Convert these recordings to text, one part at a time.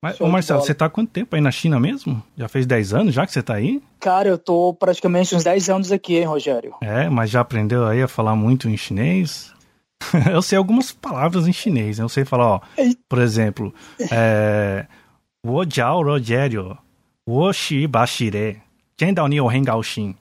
Mas, ô Marcelo, você tá há quanto tempo aí na China mesmo? Já fez 10 anos já que você tá aí? Cara, eu tô praticamente uns 10 anos aqui, hein, Rogério? É, mas já aprendeu aí a falar muito em chinês? eu sei algumas palavras em chinês, né? Eu sei falar, ó, por exemplo, é... Wo jiao Rogério, wo shi bashire, jian dao ni o hen gao xin.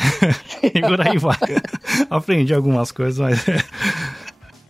e por aí vai. Aprendi algumas coisas, mas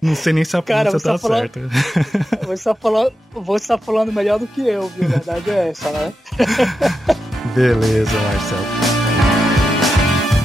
não sei nem se a Cara, pronúncia você tá tá falando- certa. Você tá, falando, você tá falando melhor do que eu, viu? A verdade é essa, né? Beleza, Marcelo.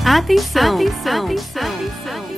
Atenção, atenção,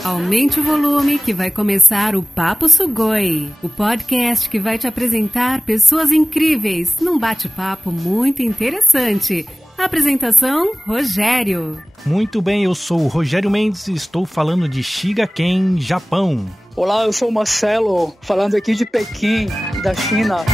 Aumente o volume que vai começar o Papo Sugoi, o podcast que vai te apresentar pessoas incríveis num bate-papo muito interessante. Apresentação: Rogério. Muito bem, eu sou o Rogério Mendes e estou falando de Shigaken, Japão. Olá, eu sou o Marcelo, falando aqui de Pequim, da China.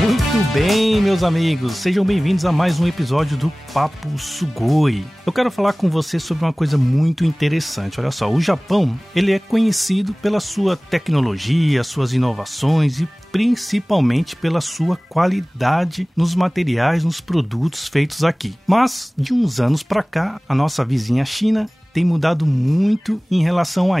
Muito bem, meus amigos, sejam bem-vindos a mais um episódio do Papo Sugoi. Eu quero falar com você sobre uma coisa muito interessante. Olha só, o Japão, ele é conhecido pela sua tecnologia, suas inovações e principalmente pela sua qualidade nos materiais, nos produtos feitos aqui. Mas de uns anos para cá, a nossa vizinha China tem mudado muito em relação a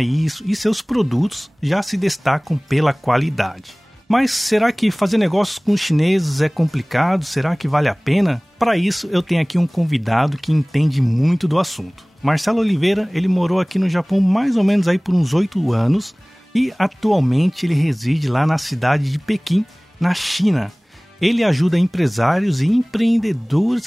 isso e seus produtos já se destacam pela qualidade. Mas será que fazer negócios com os chineses é complicado? Será que vale a pena? Para isso, eu tenho aqui um convidado que entende muito do assunto. Marcelo Oliveira, ele morou aqui no Japão mais ou menos aí por uns oito anos e atualmente ele reside lá na cidade de Pequim, na China. Ele ajuda empresários e empreendedores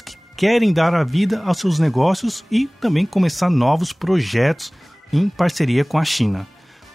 que querem dar a vida aos seus negócios e também começar novos projetos em parceria com a China.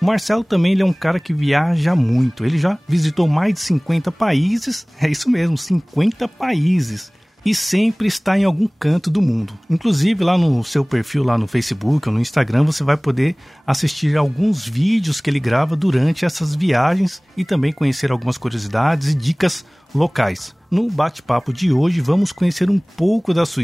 O Marcelo também ele é um cara que viaja muito. Ele já visitou mais de 50 países, é isso mesmo, 50 países. E sempre está em algum canto do mundo. Inclusive lá no seu perfil lá no Facebook ou no Instagram você vai poder assistir alguns vídeos que ele grava durante essas viagens e também conhecer algumas curiosidades e dicas locais. No bate-papo de hoje vamos conhecer um pouco da sua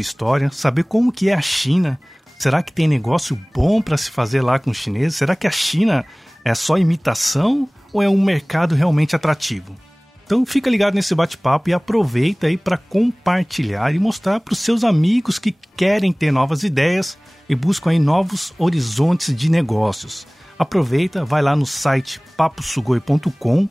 história, saber como que é a China. Será que tem negócio bom para se fazer lá com os chineses? Será que a China é só imitação ou é um mercado realmente atrativo? Então fica ligado nesse bate-papo e aproveita aí para compartilhar e mostrar para os seus amigos que querem ter novas ideias e buscam aí novos horizontes de negócios. Aproveita, vai lá no site paposugoi.com,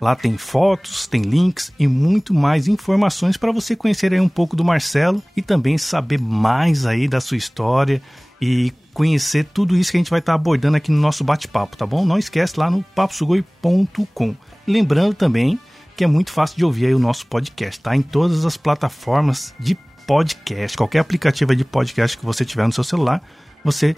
lá tem fotos, tem links e muito mais informações para você conhecer aí um pouco do Marcelo e também saber mais aí da sua história e conhecer tudo isso que a gente vai estar abordando aqui no nosso bate-papo, tá bom? Não esquece lá no paposugoi.com. Lembrando também que é muito fácil de ouvir aí o nosso podcast, tá? Em todas as plataformas de podcast, qualquer aplicativo de podcast que você tiver no seu celular, você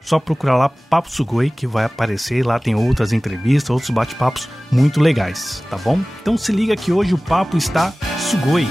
só procurar lá Papo Sugoi que vai aparecer, lá tem outras entrevistas, outros bate-papos muito legais, tá bom? Então se liga que hoje o papo está Sugoi.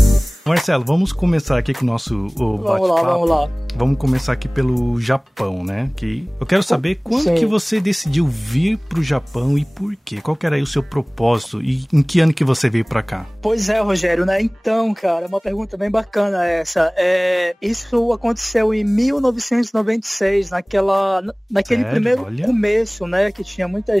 Marcelo, vamos começar aqui com o nosso o Vamos lá, bate-papo. vamos lá. Vamos começar aqui pelo Japão, né? Que eu quero saber quando Sim. que você decidiu vir pro Japão e por quê? Qual que era aí o seu propósito e em que ano que você veio pra cá? Pois é, Rogério, né? Então, cara, uma pergunta bem bacana essa. É, isso aconteceu em 1996, naquela, naquele Sério? primeiro Olha. começo, né? Que tinha muita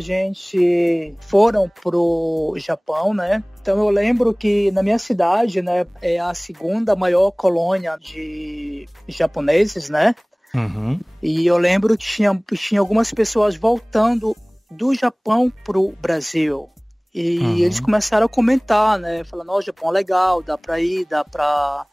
gente foram pro Japão, né? Então eu lembro que na minha cidade, né, é a segunda maior colônia de japoneses, né? Uhum. E eu lembro que tinha, tinha algumas pessoas voltando do Japão pro Brasil. E Uhum. eles começaram a comentar, né? Falando, ó, o Japão é legal, dá pra ir, dá pra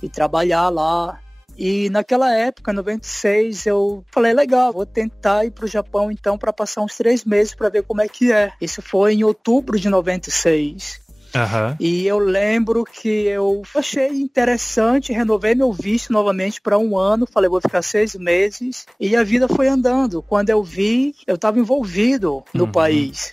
ir trabalhar lá. E naquela época, em 96, eu falei, legal, vou tentar ir pro Japão então para passar uns três meses para ver como é que é. Isso foi em outubro de 96. Aham. E eu lembro que eu achei interessante, renovei meu visto novamente para um ano, falei, vou ficar seis meses, e a vida foi andando. Quando eu vi, eu estava envolvido no Uhum. país.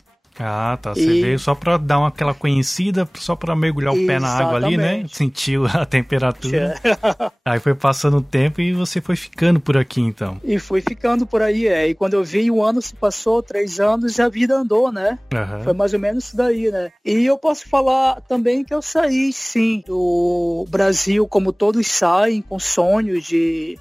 Ah, tá. Você e... veio só pra dar uma, aquela conhecida, só pra mergulhar o pé na água ali, né? Sentiu a temperatura. aí foi passando o tempo e você foi ficando por aqui, então. E fui ficando por aí, é. E quando eu vi, um ano se passou, três anos, e a vida andou, né? Uhum. Foi mais ou menos isso daí, né? E eu posso falar também que eu saí, sim, do Brasil, como todos saem, com sonhos de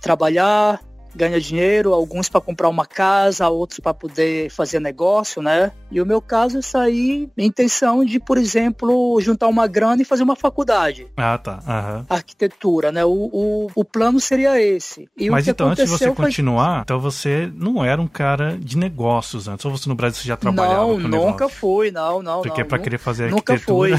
trabalhar, ganha dinheiro, alguns para comprar uma casa, outros para poder fazer negócio, né? E o meu caso é sair em intenção de, por exemplo, juntar uma grana e fazer uma faculdade. Ah, tá. Uhum. Arquitetura, né? O, o, o, plano seria esse. E Mas então, antes de você foi... continuar, então você não era um cara de negócios antes, ou você no Brasil você já trabalhava Não, com nunca negócio? fui, não, não. Porque não, para querer fazer nunca arquitetura... Nunca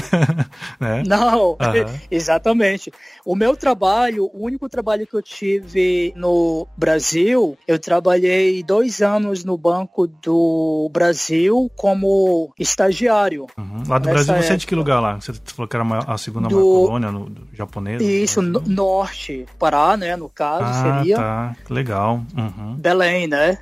fui. né? Não, uhum. exatamente. O meu trabalho, o único trabalho que eu tive no Brasil Brasil, eu trabalhei dois anos no Banco do Brasil como estagiário. Uhum. Lá do Brasil, você é de que lugar lá? Você falou que era a segunda do... maior colônia no, do, japonesa? Isso, no, norte, Pará, né, no caso, ah, seria. tá, legal. Uhum. Belém, né?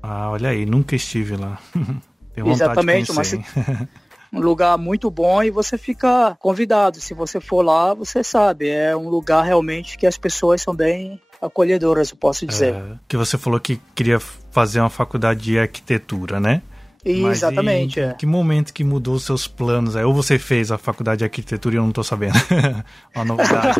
Ah, olha aí, nunca estive lá. Tenho Exatamente, mas um lugar muito bom e você fica convidado. Se você for lá, você sabe, é um lugar realmente que as pessoas são bem acolhedoras, eu posso dizer. É, que você falou que queria fazer uma faculdade de arquitetura, né? Mas Exatamente, é. Que momento que mudou os seus planos? Aí? Ou você fez a faculdade de arquitetura e eu não tô sabendo. uma novidade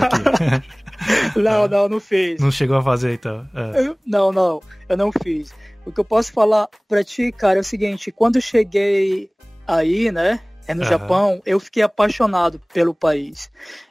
aqui. não, é. não, não fiz. Não chegou a fazer, então? É. Não, não, eu não fiz. O que eu posso falar pra ti, cara, é o seguinte, quando eu cheguei aí, né, é no uhum. Japão, eu fiquei apaixonado pelo país.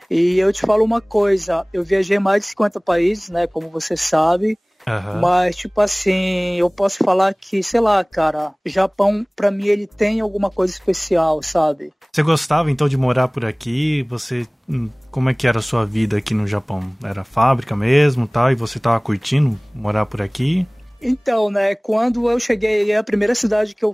E eu te falo uma coisa, eu viajei mais de 50 países, né, como você sabe. Uhum. Mas, tipo assim, eu posso falar que, sei lá, cara, Japão, pra mim, ele tem alguma coisa especial, sabe? Você gostava, então, de morar por aqui? Você... Hum, como é que era a sua vida aqui no Japão? Era fábrica mesmo, tal? E você tava curtindo morar por aqui? Então, né, quando eu cheguei, a primeira cidade que eu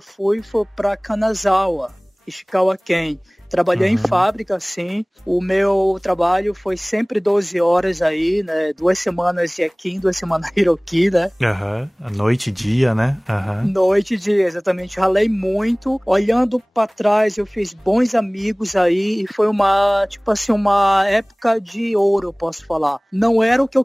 fui foi pra Kanazawa, Ishikawa-ken. Trabalhei uhum. em fábrica, sim. O meu trabalho foi sempre 12 horas aí, né? Duas semanas de Ekin, duas semanas Hiroki, né? Aham. Uhum. Noite e dia, né? Uhum. Noite e dia, exatamente. Ralei muito. Olhando para trás, eu fiz bons amigos aí e foi uma, tipo assim, uma época de ouro, eu posso falar. Não era o que eu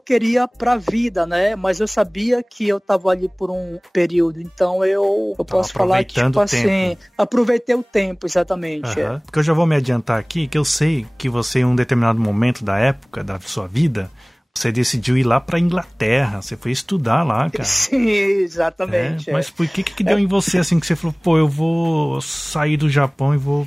queria pra vida, né? Mas eu sabia que eu tava ali por um período. Então eu, eu posso falar que, tipo assim, aproveitei o tempo, exatamente. É. Porque eu já vou me adiantar aqui que eu sei que você, em um determinado momento da época da sua vida, você decidiu ir lá para Inglaterra, você foi estudar lá, cara. Sim, exatamente. É, mas por que que deu é. em você assim que você falou, pô, eu vou sair do Japão e vou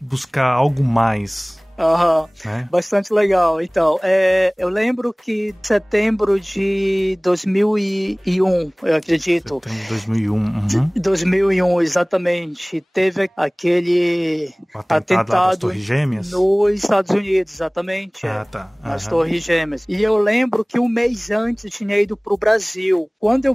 buscar algo mais? Uhum. É. Bastante legal. Então, é, eu lembro que setembro de 2001, eu acredito. Setembro de 2001. Uhum. 2001, exatamente. Teve aquele atentado, atentado Torres Gêmeas? nos Estados Unidos, exatamente. Ah, tá. Uhum. Nas Torres Gêmeas. E eu lembro que um mês antes eu tinha ido para o Brasil. Quando eu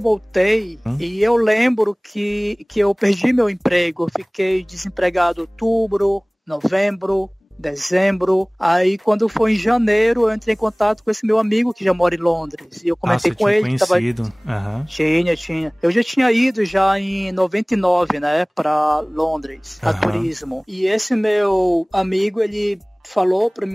voltei, hum? e eu lembro que, que eu perdi meu emprego, eu fiquei desempregado outubro, novembro, dezembro. Aí quando foi em janeiro, eu entrei em contato com esse meu amigo que já mora em Londres. E eu comentei ah, com ele. Conhecido. Tava... Uhum. Tinha, tinha. Eu já tinha ido já em 99, né, para Londres, uhum. a turismo. E esse meu amigo, ele falou para mim,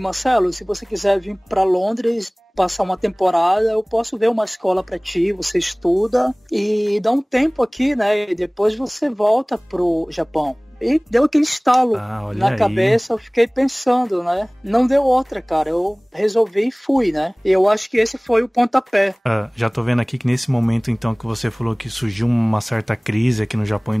Marcelo, se você quiser vir para Londres passar uma temporada, eu posso ver uma escola para ti, você estuda e dá um tempo aqui, né? E depois você volta pro Japão. E deu aquele estalo ah, na aí. cabeça, eu fiquei pensando, né? Não deu outra, cara. Eu resolvi e fui, né? E eu acho que esse foi o pontapé. Ah, já tô vendo aqui que nesse momento, então, que você falou que surgiu uma certa crise aqui no Japão em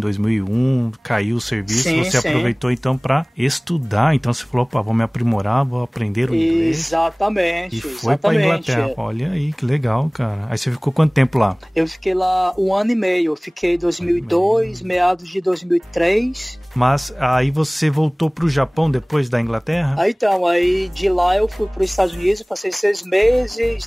2001, caiu o serviço, sim, você sim. aproveitou então para estudar. Então você falou, pá, vou me aprimorar, vou aprender o inglês. Exatamente. E foi para Inglaterra. Olha aí, que legal, cara. Aí você ficou quanto tempo lá? Eu fiquei lá um ano e meio. Eu fiquei em 2002, meados de 2003. Mas aí você voltou para o Japão depois da Inglaterra? Aí então, aí de lá eu fui para os Estados Unidos, passei seis meses.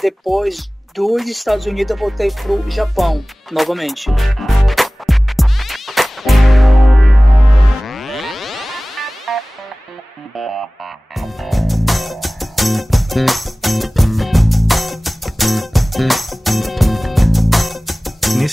Depois dos Estados Unidos eu voltei para o Japão novamente.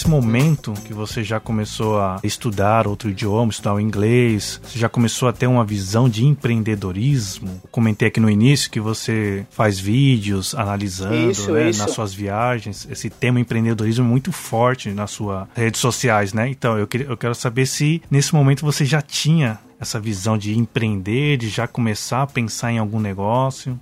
Nesse momento que você já começou a estudar outro idioma, estudar o inglês, você já começou a ter uma visão de empreendedorismo? comentei aqui no início que você faz vídeos analisando Isso, né, isso. nas suas viagens. Esse tema empreendedorismo é muito forte nas suas redes sociais, né? Então, eu, queria- eu quero saber se nesse momento você já tinha essa visão de empreender, de já começar a pensar em algum negócio.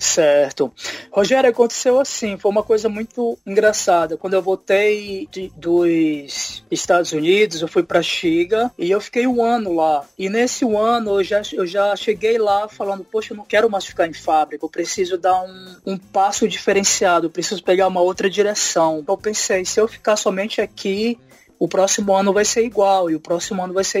Certo. Rogério, aconteceu assim, foi uma coisa muito engraçada. Quando eu voltei de- dos Estados Unidos, eu fui para Xiga e eu fiquei um ano lá. E nesse ano eu já, eu já cheguei lá falando, poxa, eu não quero mais ficar em fábrica, eu preciso dar um, um passo diferenciado, eu preciso pegar uma outra direção. Eu pensei, se eu ficar somente aqui, o próximo ano vai ser igual, e o próximo ano vai ser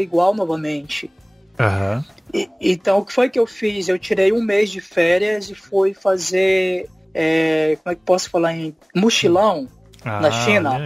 igual novamente. Aham. E- então, o que foi que eu fiz? Eu tirei um mês de férias e fui fazer, é, como é que posso falar em mochilão, Ah, Na China.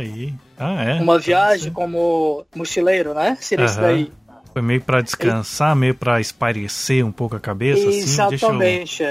Ah, é. uma viagem como mochileiro, né? Seria isso Aham. daí. Foi meio pra descansar, meio pra espairecer um pouco a cabeça, assim. Deixa eu Exatamente.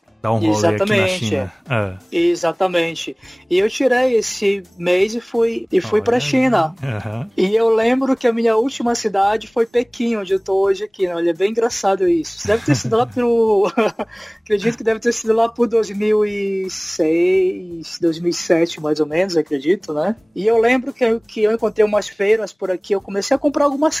É. dar um rolê aqui na Exatamente, China. Ah, Exatamente. E eu tirei esse mês e fui e fui para aí. China. Aham. E eu lembro que a minha última cidade foi Pequim, onde eu tô hoje aqui. Né? Olha, é bem engraçado isso. Deve ter sido lá pro. acredito que deve ter sido lá por 2006, 2007, mais ou menos, acredito, né? E eu lembro que eu, que eu encontrei umas feiras por aqui. Eu comecei a comprar algumas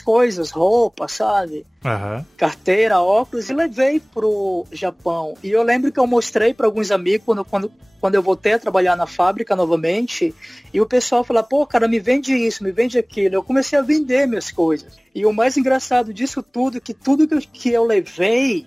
coisas, roupa, sabe? Aham. carteira, óculos e levei pro Japão. E eu lembro que eu mostrei para alguns amigos quando, quando, quando eu voltei a trabalhar na fábrica novamente. E o pessoal falou: pô, cara, me vende isso, me vende aquilo. Eu comecei a vender minhas coisas. E o mais engraçado disso tudo é que tudo que eu, que eu levei,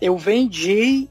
eu vendi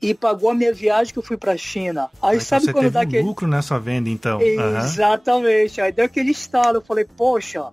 e pagou a minha viagem que eu fui pra China. Aí sabe quando teve dá um aquele. lucro nessa venda, então. Exatamente. Aí deu aquele estalo. Eu falei, poxa,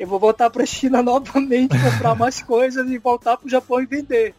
eu vou voltar pra China novamente, comprar mais coisas e voltar pro Japão e vender.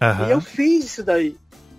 Aham. E eu fiz isso daí.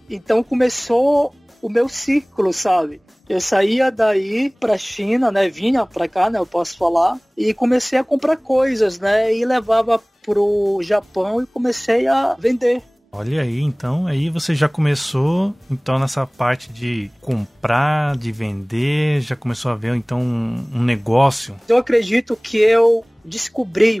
Então começou o meu círculo, sabe? Eu saía daí pra China, né? Vinha pra cá, né? Eu posso falar. E comecei a comprar coisas, né? E levava pro Japão e comecei a vender. Olha aí, então, aí você já começou, então, nessa parte de comprar, de vender, já começou a ver, então, um, um negócio. Eu acredito que eu descobri,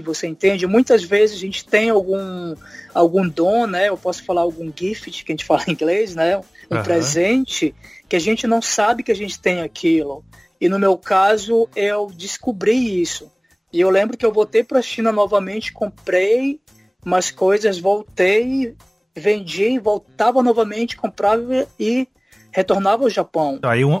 você entende? Muitas vezes a gente tem algum algum dom, né? Eu posso falar algum gift, que a gente fala em inglês, né? Um Aham. presente que a gente não sabe que a gente tem aquilo. E no meu caso, eu descobri isso. E eu lembro que eu voltei para a China novamente, comprei umas coisas, voltei, vendi, voltava novamente, comprava e retornava ao Japão. Aí, uma,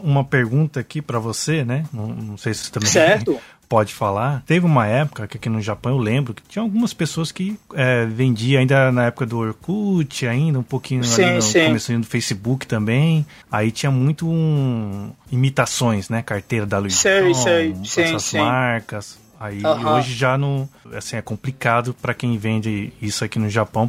uma pergunta aqui pra você, né? Não, não sei se você também Certo? pode falar. Teve uma época que aqui no Japão eu lembro que tinha algumas pessoas que é, vendiam ainda na época do Orkut, ainda um pouquinho Sim, ali no sim. comecinho do Facebook também. Aí tinha muito um, imitações, né? Carteira da Louis Sei, Vuitton, essas sim. marcas. Aí hoje já não, assim, é complicado pra quem vende isso aqui no Japão,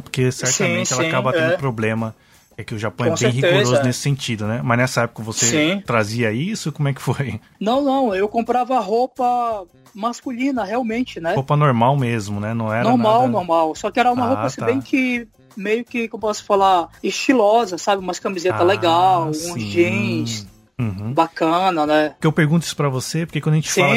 porque certamente ela sim, acaba tendo é. problema. É que o Japão Com é bem certeza. rigoroso nesse sentido, né? Mas nessa época você Sim. trazia isso? Como é que foi? Não, não, eu comprava roupa masculina, realmente, né? Roupa normal mesmo, né? Não era normal, nada... normal. Só que era uma Ah, roupa assim, tá. bem que meio que, como eu posso falar, estilosa, sabe? Umas camisetas Ah, legal, uns sim. jeans Uhum. bacana, né? Porque eu pergunto isso pra você, porque quando a gente Sim. fala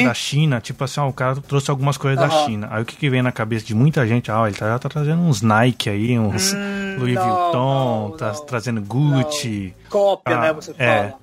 da China, tipo assim, ó, o cara trouxe algumas coisas da Aham. China. Aí o que, que vem na cabeça de muita gente? Ah, ele tá, tá trazendo uns Nike aí, uns Hum, Louis não, Vuitton, não, tá não. trazendo Gucci. Cópia, Ah, né? Você é. fala.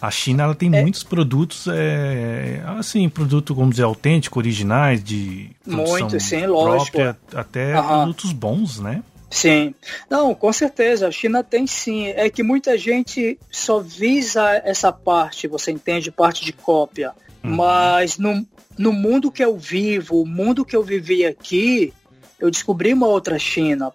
A China ela tem É. muitos produtos, é, assim, produto, vamos dizer, autêntico, originais, de produção Muito, sim, lógico. própria, até Aham. produtos bons, né? Sim. Não, com certeza, a China tem sim. É que muita gente só visa essa parte, você entende? Parte de cópia. Uhum. Mas no, no mundo que eu vivo, o mundo que eu vivi aqui, eu descobri uma outra China,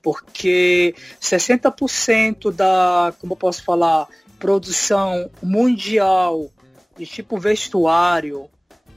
porque 60% da, como eu posso falar, produção mundial de tipo vestuário,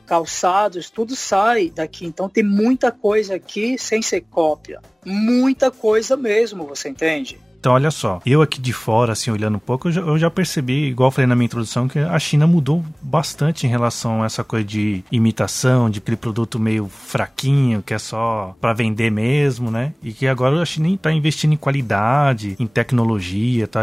calçados, tudo sai daqui. Então tem muita coisa aqui sem ser cópia. Muita coisa mesmo, você entende? Então, olha só, eu aqui de fora, assim, olhando um pouco, eu já, eu já, percebi, igual eu falei na minha introdução, que a China mudou bastante em relação a essa coisa de imitação, de aquele produto meio fraquinho, que é só para vender mesmo, né? E que agora a China está investindo em qualidade, em tecnologia, está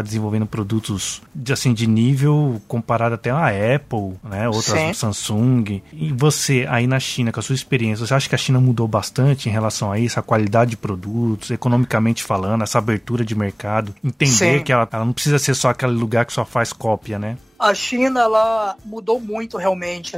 desenvolvendo produtos de, assim, de nível comparado até a Apple, né? Outras Sim. Samsung. E você, aí na China, com a sua experiência, você acha que a China mudou bastante em relação a isso, a qualidade de produtos, economicamente falando, essa abertura de mercado? Mercado, entender Sim. que ela, ela não precisa ser só aquele lugar que só faz cópia, né? A China, ela mudou muito realmente.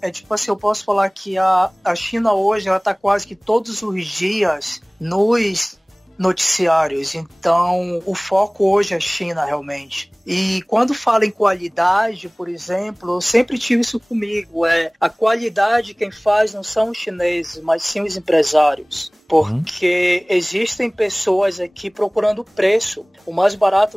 é tipo assim, eu posso falar que a, a China hoje, ela tá quase que todos os dias nos noticiários. Então, o foco hoje é a China, realmente. E quando fala em qualidade, por exemplo, eu sempre tive isso comigo. É a qualidade quem faz não são os chineses, mas sim os empresários. Porque uhum. existem pessoas aqui procurando preço. O mais barato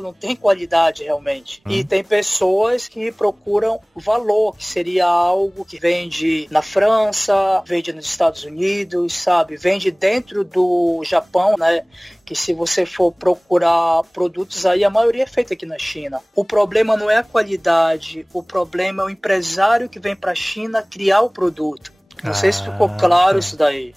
não tem qualidade realmente. Uhum. E tem pessoas que procuram valor, que seria algo que vende na França, vende nos Estados Unidos, sabe? Vende dentro do Japão, né? Que se você for procurar produtos aí, a maioria é feita aqui na China. China. O problema não é a qualidade, o problema é o empresário que vem para a China criar o produto. Não ah, sei se ficou claro é. isso daí.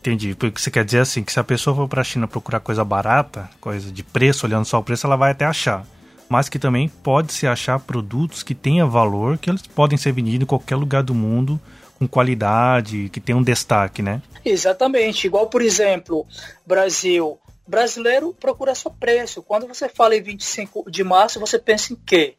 Entendi. Porque você quer dizer assim, que se a pessoa for para a China procurar coisa barata, coisa de preço, olhando só o preço, ela vai até achar. Mas que também pode se achar produtos que tenham valor, que eles podem ser vendidos em qualquer lugar do mundo, com qualidade, que tem um destaque, né? Exatamente. Igual, por exemplo, Brasil brasileiro procura só preço. Quando você fala em 25 de março, você pensa em quê?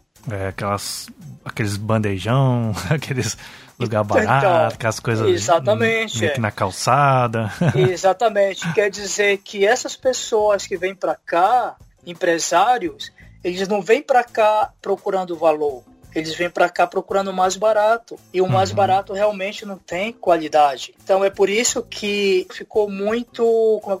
É, aquelas, aqueles bandejão, aqueles lugar barato, então, aquelas coisas exatamente, meio que na calçada. Exatamente. Quer dizer que essas pessoas que vêm para cá, empresários, eles não vêm para cá procurando valor. Eles vêm para cá procurando o mais barato. E o mais uhum. barato realmente não tem qualidade. Então é por isso que ficou muito, como eu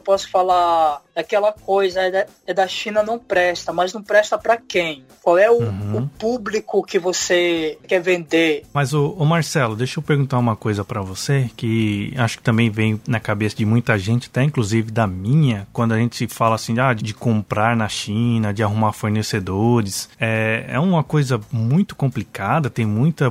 posso falar, aquela coisa é da, é da China não presta, mas não presta para quem? Qual é o, uhum. o, público que você quer vender? Mas o, o Marcelo, deixa eu perguntar uma coisa para você que acho que também vem na cabeça de muita gente, até inclusive da minha, quando a gente fala assim ah, de comprar na China, de arrumar fornecedores, é, é uma coisa muito complicada, tem muita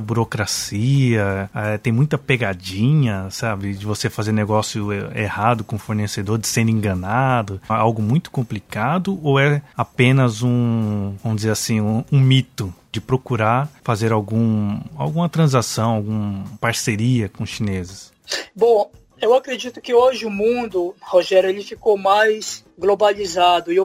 burocracia, é, tem muita pegadinha, sabe, de você fazer negócio errado com fornecedor, de sendo enganado algo muito complicado ou é apenas um, vamos dizer assim, um, um mito? de procurar fazer algum, alguma transação, alguma parceria com os chineses? Bom, eu acredito que hoje o mundo, Rogério, ele ficou mais globalizado e eu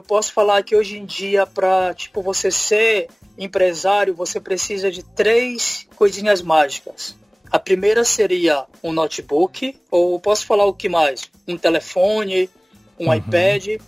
posso falar que hoje em dia para tipo você ser empresário, você precisa de três coisinhas mágicas. A primeira seria um notebook, ou posso falar o que mais? Um telefone, um uhum. iPad.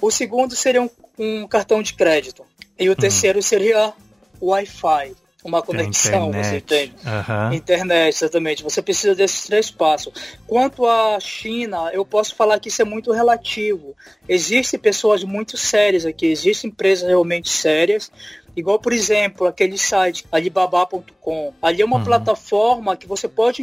O segundo seria um, um, cartão de crédito. E o uhum. terceiro seria o Wi-Fi. Uma conexão, você entende? Uhum. Internet, exatamente. Você precisa desses três passos. Quanto à China, eu posso falar que isso é muito relativo. Existem pessoas muito sérias aqui, existem empresas realmente sérias, Igual, por exemplo, aquele site alibaba.com. Ali é uma uhum. plataforma que você pode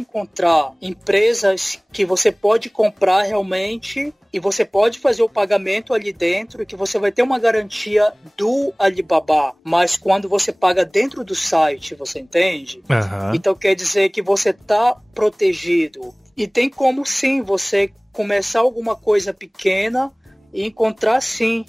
encontrar empresas que você pode comprar realmente e você pode fazer o pagamento ali dentro que você vai ter uma garantia do Alibaba, mas quando você paga dentro do site, você entende? Uhum. Então quer dizer que você está protegido. E tem como sim você começar alguma coisa pequena e encontrar sim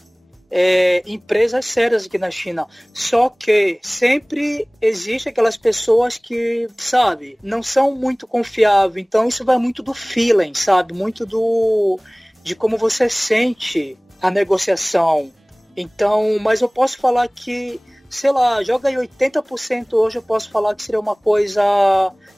é, empresas sérias aqui na China. Só que sempre existe aquelas pessoas que, sabe, não são muito confiáveis. Então isso vai muito do feeling, sabe? Muito do de como você sente a negociação. Então, mas eu posso falar que, sei lá, joga aí 80% hoje, eu posso falar que seria uma coisa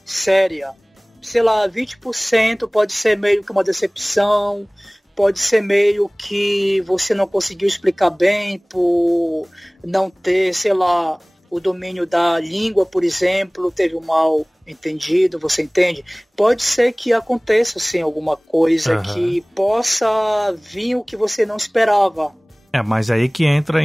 séria. Sei lá, 20% pode ser meio que uma decepção, pode ser meio que você não conseguiu explicar bem por não ter, sei lá, o domínio da língua, por exemplo, teve um mal entendido, você entende? Pode ser que aconteça assim alguma coisa uhum. que possa vir o que você não esperava. É, mas aí que entra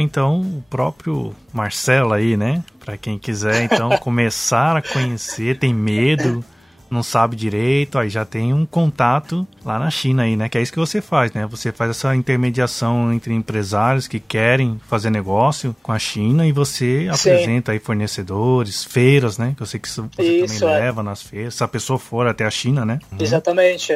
então o próprio Marcelo aí, né? Para quem quiser então começar a conhecer, tem medo, não sabe direito, aí já tem um contato lá na China aí, né? Que é isso que você faz, né? Você faz essa intermediação entre empresários que querem fazer negócio com a China e você Sim. apresenta aí fornecedores, feiras, né? Que eu sei que você isso, também é. leva nas feiras, se a pessoa for até a China, né? Uhum. Exatamente.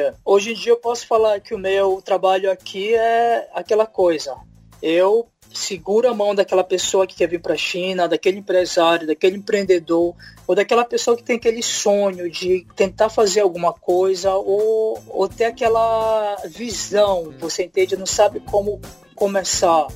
Hoje em dia eu posso falar que o meu trabalho aqui é aquela coisa. Eu segura a mão daquela pessoa que quer vir para a China, daquele empresário, daquele empreendedor, ou daquela pessoa que tem aquele sonho de tentar fazer alguma coisa, ou, ou ter aquela visão, você entende, não sabe como começar.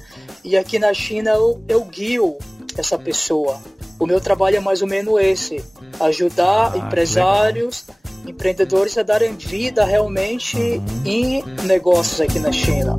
E aqui na China eu, eu guio essa pessoa. O meu trabalho é mais ou menos esse: ajudar ah, empresários, empreendedores a darem vida realmente uhum. em negócios aqui na China.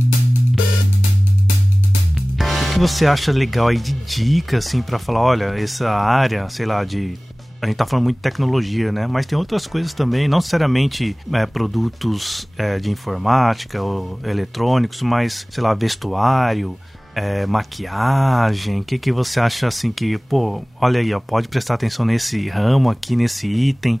Você acha legal aí de dica, assim, para falar, olha, essa área, sei lá, de a gente tá falando muito de tecnologia, né? Mas tem outras coisas também, não necessariamente é, produtos é, de informática ou eletrônicos, mas, sei lá, vestuário, é, maquiagem. O que, que você acha assim que, pô, olha aí, ó, pode prestar atenção nesse ramo aqui, nesse item,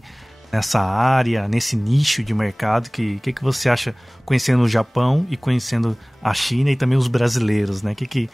nessa área, nesse nicho de mercado? O que, que, que você acha conhecendo o Japão e conhecendo a China e também os brasileiros, né? O que, que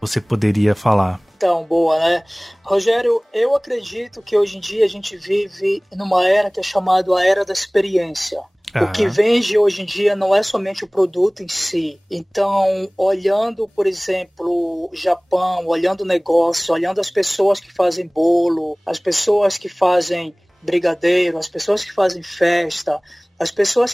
você poderia falar? Então, boa, né? Rogério, eu acredito que hoje em dia a gente vive numa era que é chamada a era da experiência. O que vende hoje em dia não é somente o produto em si. Então, olhando, por exemplo, o Japão, olhando o negócio, olhando as pessoas que fazem bolo, as pessoas que fazem brigadeiro, as pessoas que fazem festa, as pessoas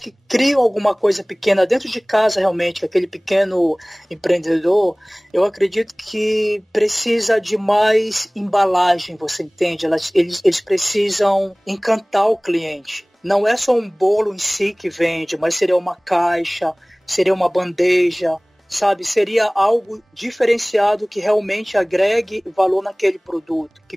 que criam alguma coisa pequena dentro de casa realmente, aquele pequeno empreendedor, eu acredito que precisa de mais embalagem, você entende? Elas, eles, eles precisam encantar o cliente. Não é só um bolo em si que vende, mas seria uma caixa, seria uma bandeja, sabe? Seria algo diferenciado que realmente agregue valor naquele produto. Que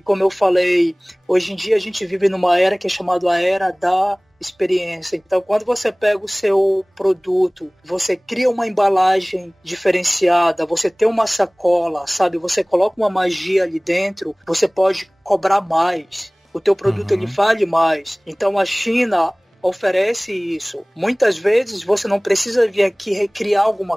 como eu falei, hoje em dia a gente vive numa era que é chamada a era da experiência. Então, quando você pega o seu produto, você cria uma embalagem diferenciada, você tem uma sacola, sabe? Você coloca uma magia ali dentro, você pode cobrar mais. O teu produto uhum. ele vale mais. Então, a China oferece isso. Muitas vezes você não precisa vir aqui recriar alguma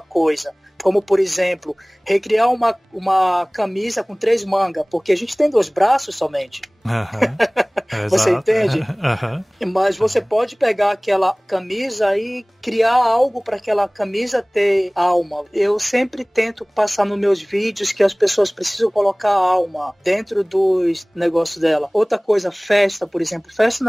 coisa como por exemplo, recriar uma, uma camisa com três mangas, porque a gente tem dois braços somente. Uhum. você entende? Uhum. Mas você pode pegar aquela camisa e criar algo para aquela camisa ter alma. Eu sempre tento passar nos meus vídeos que as pessoas precisam colocar alma dentro dos negócios dela. Outra coisa, festa, por exemplo. Festa é um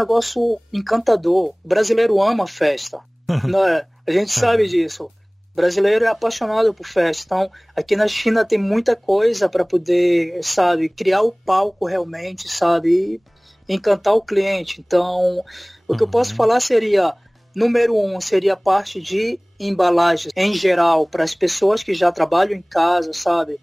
negócio encantador. O brasileiro ama festa. não é? A gente sabe disso brasileiro é apaixonado por festa. Então, aqui na China tem muita coisa para poder, sabe, criar o palco realmente, sabe, e encantar o cliente. Então, o que uhum. eu posso uhum. falar seria Número um seria a parte de embalagens em geral para as pessoas que já trabalham em casa, sabe?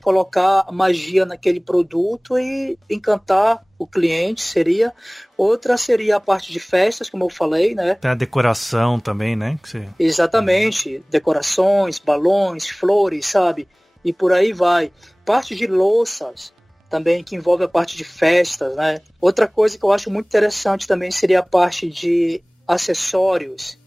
Colocar magia naquele produto e encantar o cliente seria. Outra seria a parte de festas, como eu falei, né? Tem a decoração também, né? Você... Exatamente. Decorações, balões, flores, sabe? E por aí vai. Parte de louças também que envolve a parte de festas, né? Outra coisa que eu acho muito interessante também seria a parte de acessórios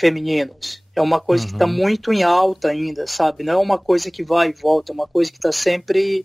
femininos. É uma coisa tá uhum. que está muito em alta ainda, sabe? Não é uma coisa que vai e volta, é uma coisa que está sempre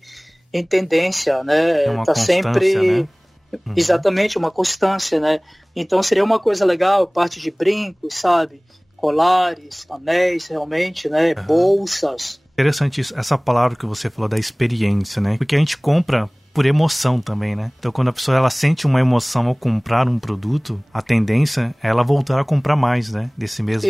em tendência, né? É tá sempre né? Uhum. exatamente uma constância, né? Então seria uma coisa legal, parte de brincos, sabe? Colares, anéis, realmente, né? Uhum. Bolsas. Interessante isso, essa palavra que você falou da experiência, né? Porque a gente compra por emoção também, né? Então quando a pessoa ela sente uma emoção ao comprar um produto, a tendência é ela voltar a comprar mais, né? Desse mesmo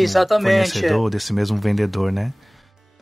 Exatamente, fornecedor, é. desse mesmo vendedor, né?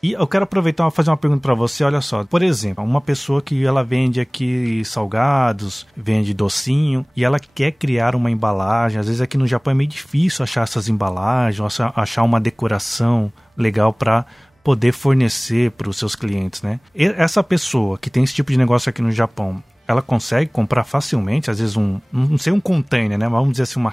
E eu quero aproveitar e fazer uma pergunta para você, olha só. Por exemplo, uma pessoa que ela vende aqui salgados, vende docinho, e ela quer criar uma embalagem. Às vezes aqui no Japão é meio difícil achar essas embalagens, achar uma decoração legal para poder fornecer para os seus clientes, né? E essa pessoa que tem esse tipo de negócio aqui no Japão, ela consegue comprar facilmente, às vezes um, não sei um container, né? Mas vamos dizer assim, uma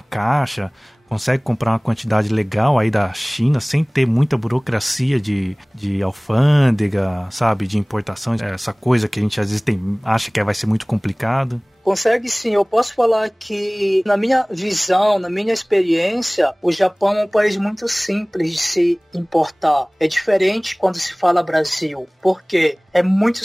caixa consegue comprar uma quantidade legal aí da China sem ter muita burocracia de, de alfândega, sabe, de importação, essa coisa que a gente às vezes tem, acha que vai ser muito complicado? Consegue sim. Eu posso falar que, na minha visão, na minha experiência, o Japão é um país muito simples de se importar. É diferente quando se fala Brasil, porque é muito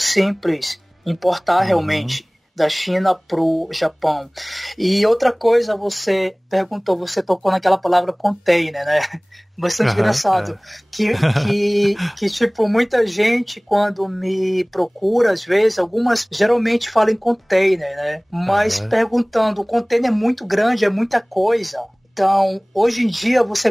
simples importar uhum. Da China para o Japão. E outra coisa, você perguntou, você tocou naquela palavra container, né? Bastante uhum, engraçado. É. Que, que, que, tipo, muita gente, quando me procura, às vezes, algumas geralmente falam em container, né? Mas uhum. perguntando, o container é muito grande, é muita coisa. Então, hoje em dia, você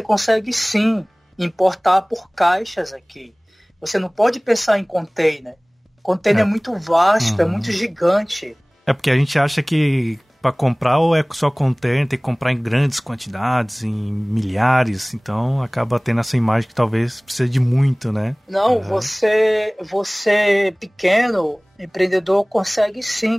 consegue sim importar por caixas aqui. Você não pode pensar em container. Container é, é muito vasto, uhum. é muito gigante. É porque a gente acha que para comprar ou é só container, tem que comprar em grandes quantidades, em milhares, então acaba tendo essa imagem que talvez precise de muito, né? Não, é. você, você pequeno, empreendedor, consegue sim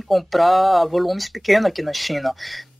comprar volumes pequenos aqui na China.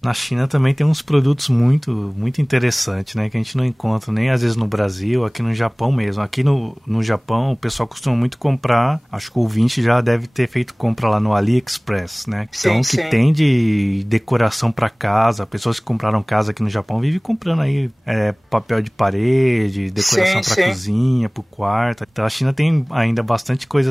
Na China também tem uns produtos muito muito interessantes, né? Que a gente não encontra nem às vezes no Brasil, aqui no Japão mesmo. Aqui no, no Japão o pessoal costuma muito comprar, acho que o 20 já deve ter feito compra lá no AliExpress, né? Então, sim, que sim. tem de decoração para casa, pessoas que compraram casa aqui no Japão vivem comprando aí é, papel de parede, decoração para cozinha, para o quarto. Então a China tem ainda bastante coisa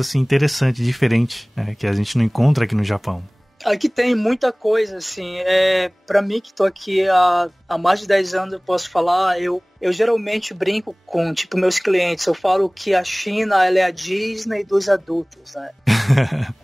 assim interessante, diferente, né? que a gente não encontra aqui no Japão. Aqui tem muita coisa, assim. É, para mim, que estou aqui há, há mais de 10 anos, eu posso falar, eu, eu geralmente brinco com, tipo, meus clientes. Eu falo que a China ela é a Disney dos adultos, né?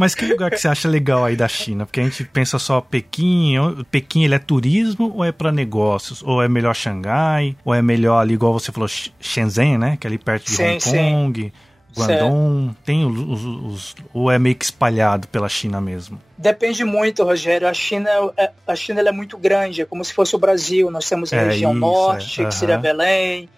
Mas que lugar que você acha legal aí da China? Porque a gente pensa só Pequim. Pequim ele é turismo ou é para negócios? Ou é melhor Xangai? Ou é melhor ali, igual você falou, Shenzhen, né? Que é ali perto de sim, Hong Kong. Sim. Guangdong tem os, os, os, ou é meio que espalhado pela China mesmo? Depende muito, Rogério. A China, é, a China é muito grande, é como se fosse o Brasil. Nós temos a é região isso, norte, é. que seria Belém,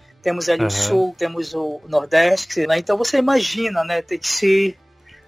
temos ali uhum. o sul, temos o nordeste, né? Então você imagina, né, ter que se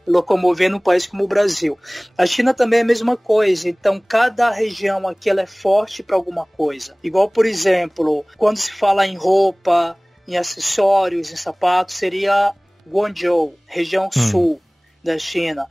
locomover num país como o Brasil. A China também é a mesma coisa, então cada região aqui ela é forte para alguma coisa. Igual, por exemplo, quando se fala em roupa, em acessórios, em sapatos, seria Guangzhou, região hum. sul da China.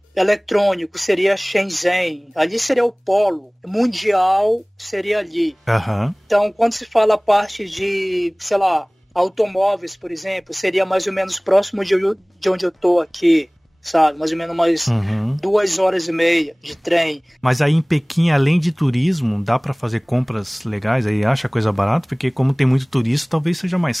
Eletrônico seria Shenzhen, ali seria o polo. Mundial seria ali. Uhum. Então, quando se fala a parte de, sei lá, automóveis, por exemplo, seria mais ou menos próximo de, de onde eu estou aqui sabe? Mais ou menos mais uhum. duas horas e meia de trem. Mas aí em Pequim, além de turismo, dá para fazer compras legais? Aí acha coisa barata? Porque como tem muito turista, talvez seja mais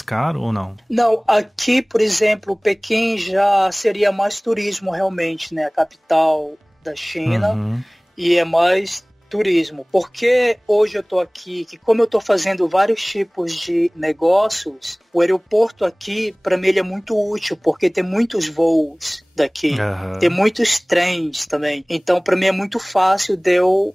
caro ou não? Não, aqui, por exemplo, Pequim já seria mais turismo realmente, né? A capital da China. Uhum. E é mais turismo. Porque hoje eu estou aqui, que como eu estou fazendo vários tipos de negócios, o aeroporto aqui, para mim, ele é muito útil, porque tem muitos voos daqui, uhum. tem muitos trens também. Então, para mim, é muito fácil de eu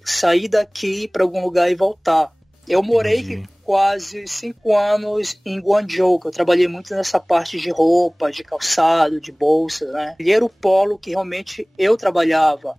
sair daqui para algum lugar e voltar. Eu morei Entendi. quase cinco anos em Guangzhou, que eu trabalhei muito nessa parte de roupa, de calçado, de bolsa, né? Ele era o polo que realmente eu trabalhava.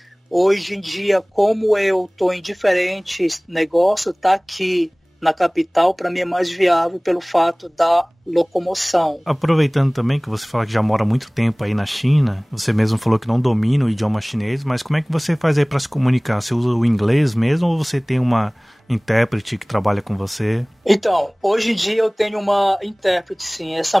Hoje em dia, como eu estou em diferentes negócios, tá aqui na capital, para mim é mais viável pelo fato da locomoção. Aproveitando também que você fala que já mora muito tempo aí na China, você mesmo falou que não domina o idioma chinês, mas como é que você faz aí para se comunicar? Você usa o inglês mesmo ou você tem uma intérprete que trabalha com você? Então, hoje em dia eu tenho uma intérprete, sim. Essa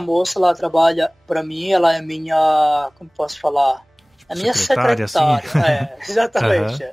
moça lá trabalha para mim, ela é minha, como posso falar? A minha secretária, secretária assim? é, exatamente. Uhum.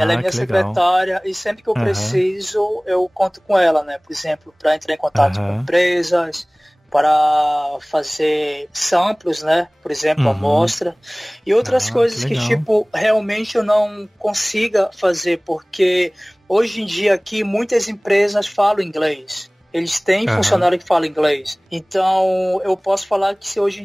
Ela é minha secretária legal. e sempre que eu uhum. preciso, eu conto com ela, né? Por exemplo, para entrar em contato uhum. com empresas, para fazer samples, né? Por exemplo, uhum. amostra. E outras ah, coisas que, que, tipo, realmente eu não consiga fazer, porque hoje em dia aqui muitas empresas falam inglês. Eles têm uhum. funcionário que fala inglês. Então, eu posso falar que se hoje em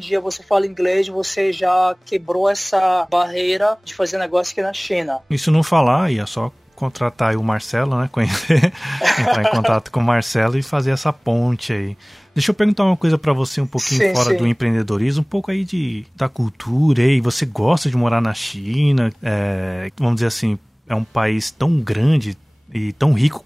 dia você fala inglês, você já quebrou essa barreira de fazer negócio aqui na China. Isso não falar, ia só contratar o Marcelo, né? Conhecer, entrar em contato com o Marcelo e fazer essa ponte aí. Deixa eu perguntar uma coisa para você um pouquinho sim, fora sim. do empreendedorismo, um pouco aí de, da cultura aí. Você gosta de morar na China? É, vamos dizer assim, é um país tão grande, e tão rico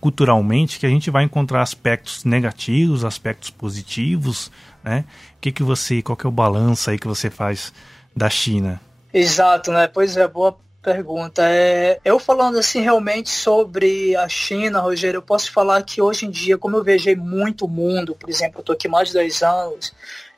culturalmente que a gente vai encontrar aspectos negativos, aspectos positivos, né? O que que você, qual que é o balanço aí que você faz da China? Exato, né? Pois é, boa pergunta. É, eu falando assim realmente sobre a China, Rogério, eu posso falar que hoje em dia, como eu viajei muito o mundo, por exemplo, eu tô aqui mais de 10 anos,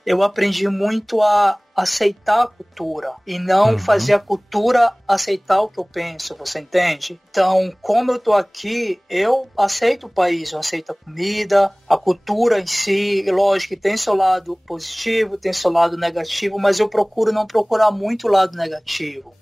eu aprendi muito a aceitar a cultura e não uhum. fazer a cultura aceitar o que eu penso, você entende? Então, como eu tô aqui, eu aceito o país, eu aceito a comida, a cultura em si, lógico que tem seu lado positivo, tem seu lado negativo, mas eu procuro não procurar muito o lado negativo.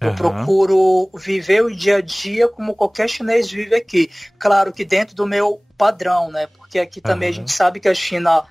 Eu uhum. procuro viver o dia a dia como qualquer chinês vive aqui. Claro que dentro do meu padrão, né? Porque aqui também uhum. a gente sabe que a China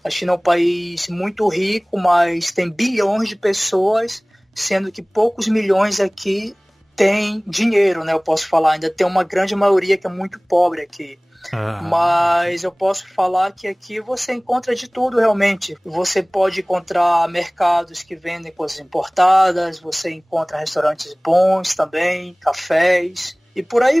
a China é um país muito rico, mas tem bilhões de pessoas, sendo que poucos milhões aqui têm dinheiro, né? Eu posso falar. Ainda tem uma grande maioria que é muito pobre aqui. Ah. Mas eu posso falar que aqui você encontra de tudo realmente. Você pode encontrar mercados que vendem coisas importadas, você encontra restaurantes bons também, cafés. E por aí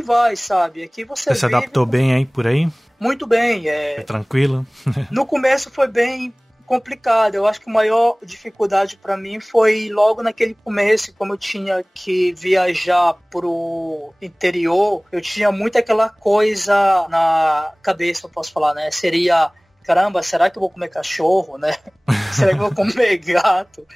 vai, sabe? Aqui você. Você se adaptou bem aí por aí? Muito bem. É, é tranquilo? no começo foi bem complicado. Eu acho que a maior dificuldade para mim foi logo naquele começo, como eu tinha que viajar pro interior, eu tinha muito aquela coisa na cabeça, eu posso falar, né? Seria caramba, será que eu vou comer cachorro, né? será que eu vou comer gato?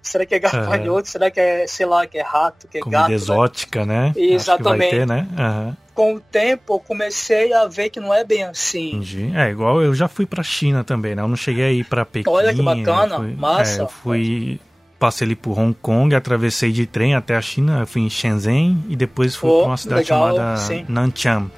Será que é gafanhoto? É. Será que é, sei lá, que é rato, que é Comida gato? Né? exótica, né? né? Exatamente. Ter, né? Uhum. Com o tempo, eu comecei a ver que não é bem assim. Entendi. É, igual eu já fui pra China também, né? Eu não cheguei a ir pra Pequim. Olha que bacana, fui, massa. É, eu fui passei ali por Hong Kong, atravessei de trem até a China, eu fui em Shenzhen e depois fui oh, para uma cidade legal, chamada sim. Nanchang.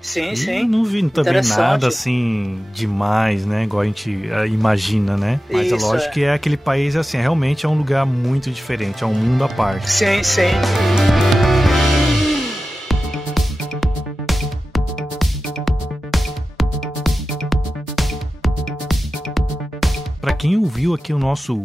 Sim, e sim. Não vi também nada assim demais, né? Igual a gente eh, imagina, né? Mas é Isso, é lógico é. que é aquele país assim, realmente é um lugar muito diferente, é um mundo à parte. Sim, sim. Para quem ouviu aqui o nosso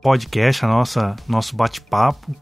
podcast, a nossa nosso bate-papo,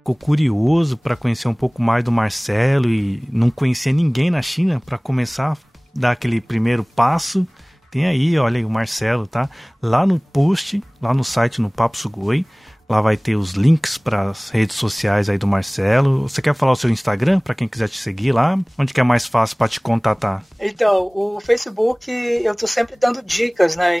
ficou curioso para conhecer um pouco mais do Marcelo e não conhecia ninguém na China para começar a dar aquele primeiro passo, tem aí, olha aí o Marcelo, tá? Lá no post, lá no site no Papo Sugoi, lá vai ter os links para as redes sociais aí do Marcelo. Você quer falar o seu Instagram para quem quiser te seguir lá? Onde que é mais fácil para te contatar? Então, o Facebook, eu tô sempre dando dicas, né?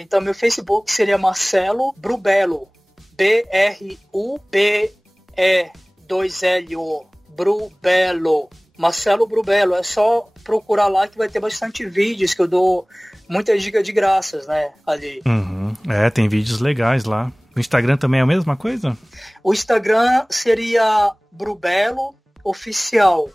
Então, meu Facebook seria Marcelo Brubelo. B R U B E 2L Brubelo. Marcelo Brubelo, é só procurar lá que vai ter bastante vídeos que eu dou muitas dicas de graças, né, ali. Uhum. É, tem vídeos legais lá. O Instagram também é a mesma coisa? O Instagram seria Brubelo Oficial.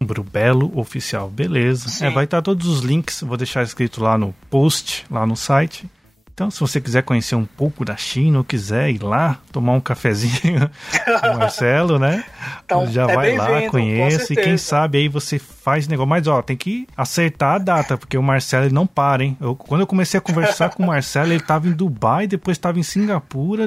Brubelo Oficial, beleza. É, vai estar todos os links, vou deixar escrito lá no post, lá no site. Então, se você quiser conhecer um pouco da China ou quiser ir lá tomar um cafezinho com o Marcelo, né? Então, já é vai lá, conhece e quem sabe aí você faz negócio. Mas ó, tem que acertar a data, porque o Marcelo não para, hein? Eu, quando eu comecei a conversar com o Marcelo, ele estava em Dubai, depois estava em Singapura,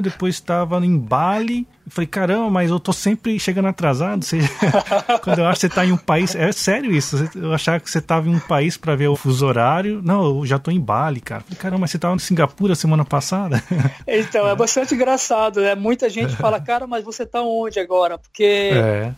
depois estava em Bali eu falei, caramba, mas eu tô sempre chegando atrasado. Você... Quando eu acho que você tá em um país. É sério isso. Eu achava que você tava em um país para ver o fuso horário. Não, eu já tô em Bali, cara. falei, caramba, mas você tava em Singapura semana passada? Então, é bastante engraçado, né? Muita gente fala, cara, mas você tá onde agora? Porque é.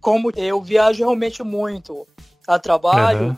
como eu viajo realmente muito a trabalho. Uhum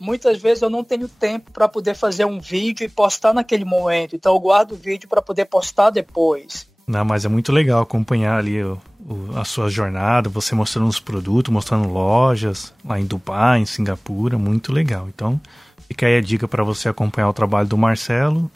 muitas vezes eu não tenho tempo para poder fazer um vídeo e postar naquele momento. Então eu guardo o vídeo para poder postar depois. Não, mas é muito legal acompanhar ali o, o, a sua jornada, você mostrando os produtos, mostrando lojas lá em Dubai, em Singapura, muito legal. Então, fica aí a dica para você acompanhar o trabalho do Marcelo.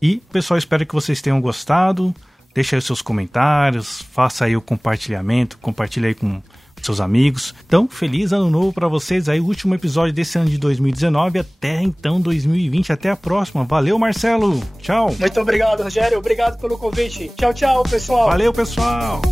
E, pessoal, espero que vocês tenham gostado. Deixe aí os seus comentários, faça aí o compartilhamento, compartilhe aí com seus amigos. Então, feliz ano novo para vocês aí, último episódio desse ano de 2019, até então 2020, até a próxima. Valeu, Marcelo. Tchau. Muito obrigado, Rogério. Obrigado pelo convite. Tchau, tchau, pessoal. Valeu, pessoal.